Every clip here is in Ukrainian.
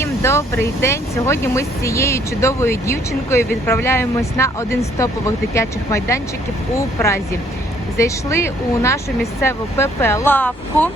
Всім добрий день! Сьогодні ми з цією чудовою дівчинкою відправляємось на один з топових дитячих майданчиків у Празі. Зайшли у нашу місцеву ПП лавку.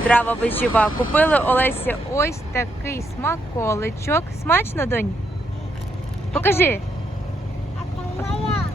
Здрава вижива. Купили Олесі ось такий смаколичок. Смачно, донь? Покажи.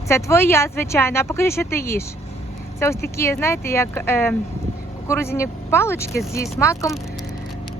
Це твоя, звичайно. А покажи, що ти їш. Це ось такі, знаєте, як е, кукурудзяні палички зі смаком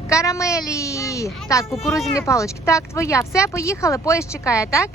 карамелі. Так, кукурудзяні палочки. Так, твоя. Все, поїхали, поїзд чекає, так?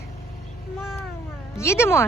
Мама. Їдемо?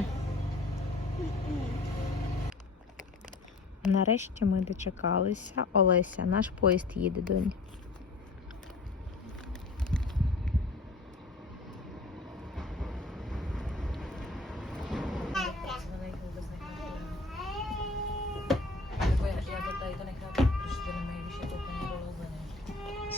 Нарешті ми дочекалися. Олеся, наш поїзд їде, донь.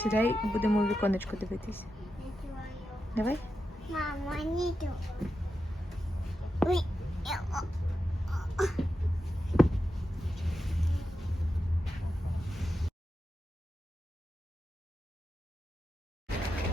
Сідай, будемо у віконечко дивитись. Давай. Мама, не. Ой.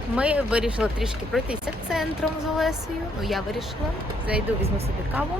Ми вирішили трішки пройтися центром з Олесею. Ну, я вирішила. Зайду, візьму собі каву.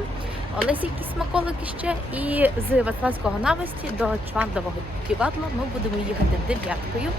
Олесі якісь смаколики ще. І з Вацлавського навесті до Чвандового Діватла ми будемо їхати дев'яткою.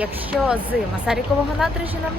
Якщо з Масарікового надрежі нам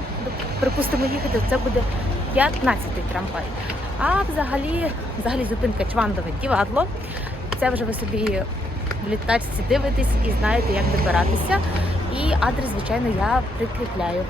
припустимо їхати, то це буде 15-й трамвай. А взагалі, взагалі зупинка Чвандове Дівадло. Це вже ви собі в літачці дивитесь і знаєте, як добиратися. І адрес, звичайно, я прикріпляю.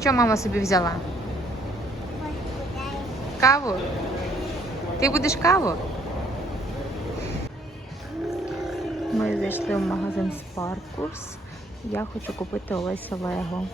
Що мама собі взяла? Каву? Ти будеш каву? Ми зайшли в магазин Sparkles. Я хочу купити Олеся Лего.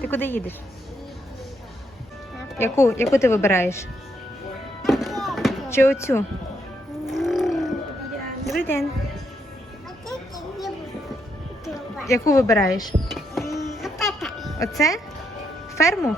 Ти куди їдеш? Яку, яку ти вибираєш? Чи оцю? Добрий день. Яку вибираєш? Оце? Ферму?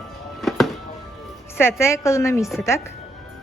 Все, це я кладу на місце, так?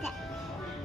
Так.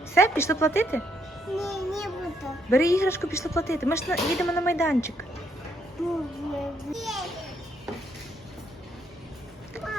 Все, пішли платити? Не, не буду. Бери іграшку, пішли платити. Ми ж на- їдемо на майданчик.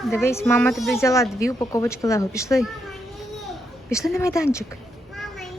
Дивись, мама тобі взяла дві упаковочки Лего. Пішли. Мама. Пішли на майданчик. Мама,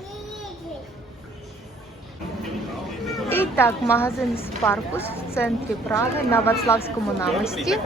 не. І так, магазин Спаркус в центрі Праги на Вацлавському намості.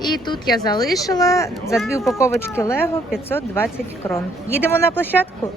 І тут я залишила за дві упаковочки Лего 520 крон. Їдемо на площадку?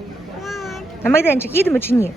На майданчик їдемо чи ні?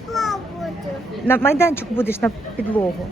На майданчик будеш на підлогу.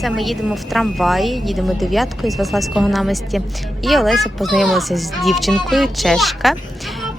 Це ми їдемо в трамваї, їдемо дев'яткою з Ваславського намості. І Олеся познайомилася з дівчинкою Чешка.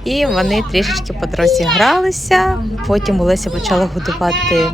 І вони трішечки по дорозі гралися. Потім Олеся почала годувати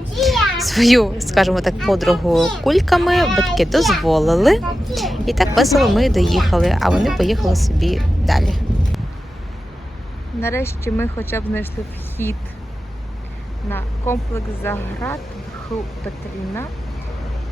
свою, скажімо так, подругу кульками. Батьки дозволили. І так весело ми доїхали, а вони поїхали собі далі. Нарешті ми хоча б знайшли вхід на комплекс заград Ху Петрівна.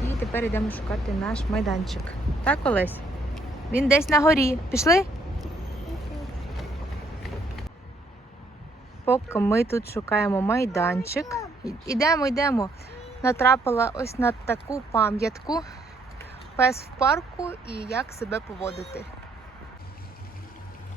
І тепер йдемо шукати наш майданчик. Так, Олесь? Він десь на горі. Пішли? Поки ми тут шукаємо майданчик. Ідемо, йдемо. Натрапила ось на таку пам'ятку. Пес в парку і як себе поводити.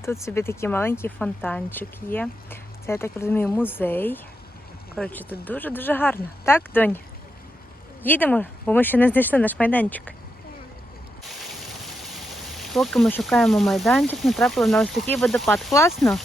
Тут собі такий маленький фонтанчик є. Це, я так розумію, музей. Коротше, тут дуже-дуже гарно. Так, донь? Їдемо, бо ми ще не знайшли наш майданчик. Поки ми шукаємо майданчик, натрапили на ось такий водопад. Класно?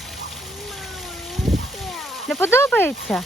Не подобається?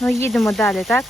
Ну, їдемо далі, так?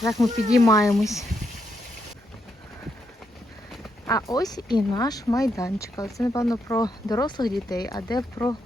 Так ми підіймаємось. А ось і наш майданчик. Але це, напевно, про дорослих дітей, а де про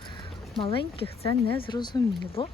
маленьких це не зрозуміло.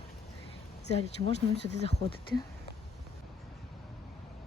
Взагалі, чи можна сюди заходити?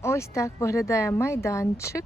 Ось так виглядає майданчик.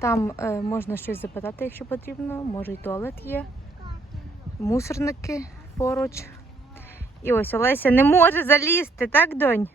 Там е, можна щось запитати, якщо потрібно. Може і туалет є, мусорники поруч. І ось Олеся не може залізти, так, донь?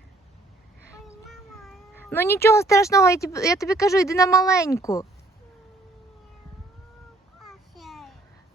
Ну нічого страшного, я тобі, я тобі кажу, йди на маленьку.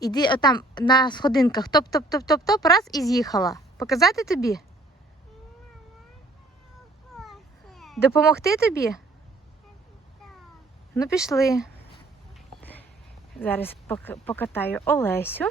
Іди отам на сходинках, топ-топ-топ-топ-топ, раз і з'їхала. Показати тобі? Допомогти тобі? Ну, пішли. Зараз покатаю Олесю.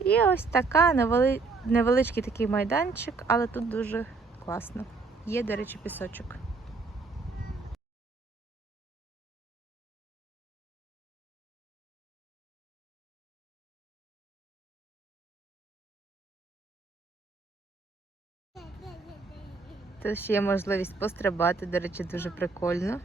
І ось така невели... невеличкий такий майданчик, але тут дуже класно. Є, до речі, пісочок. Тут ще є можливість пострибати, до речі, дуже прикольно.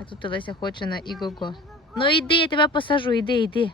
А тут Олеся хоче на іго-го. Ну йди, я тебе посажу, йди, йди.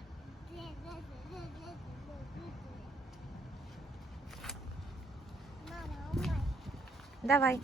Давай.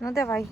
Ну давай.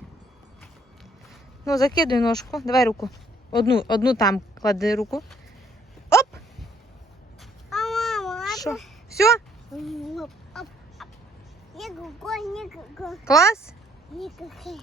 Ну, закидуй ножку. Давай руку. Одну, одну там клади руку. Оп! А мама, Що? Все? Оп, оп, оп. Никакой, никакой, Клас? никакой.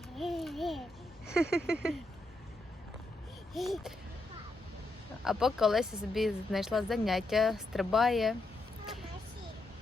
А поки Олеся собі знайшла заняття, стрибає.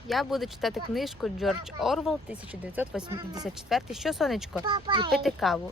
Я буду читати книжку Джордж Орвел 1984. Що, сонечко? І пити каву.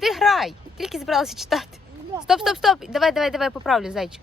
Ти грай! Тільки збиралася читати. Стоп, стоп, стоп! Давай, давай, давай, поправлю, зайчик.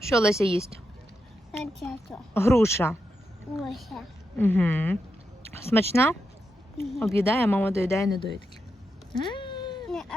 Що Олеся їсть? Это Груша. Ося. Угу. Смачна? Об'їдає, мама доїдає недоїдки. Не,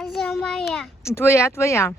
Это моя. Твоя, твоя.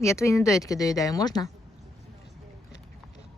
Я твої недоїдки доїдаю, можна?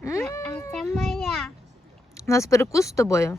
М, Это моя. У нас перекус з тобою.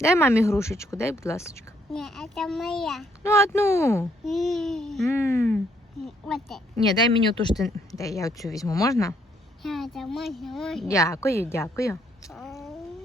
Дай мамі грушечку, дай, будь ласка. Не, это моя. Ну, одну. М, М. Вот это. Ні, дай мені оту, що ти. Дай я оцю візьму, можна? Это можно, можно. Дякую, дякую.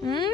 М.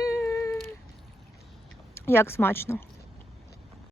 Як смачно.